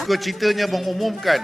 Juga ceritanya mengumumkan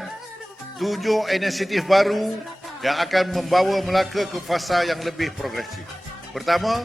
tujuh inisiatif baru yang akan membawa Melaka ke fasa yang lebih progresif. Pertama,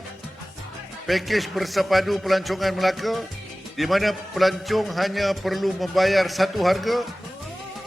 pakej bersepadu pelancongan Melaka di mana pelancong hanya perlu membayar satu harga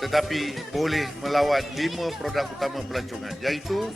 tetapi boleh melawat lima produk utama pelancongan iaitu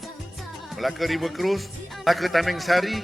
Melaka River Cruise, Melaka Taming Sari,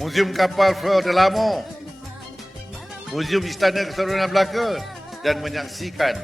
Muzium Kapal Flor de Lamo, Muzium Istana Keseluruhan Melaka dan menyaksikan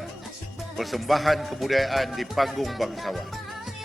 persembahan kebudayaan di panggung bangsawan.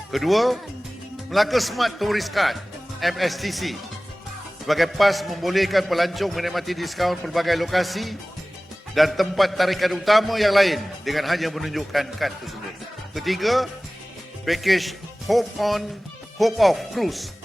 Kedua, Melaka Smart Tourist Card MSTC sebagai pas membolehkan pelancong menikmati diskaun pelbagai lokasi dan tempat tarikan utama yang lain dengan hanya menunjukkan kad tersebut. Ketiga, pakej Hope on Hope of Cruise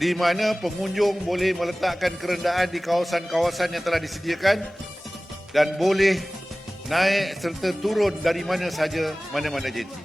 di mana pengunjung boleh meletakkan kerendaan di kawasan-kawasan yang telah disediakan dan boleh naik serta turun dari mana saja mana-mana jeti.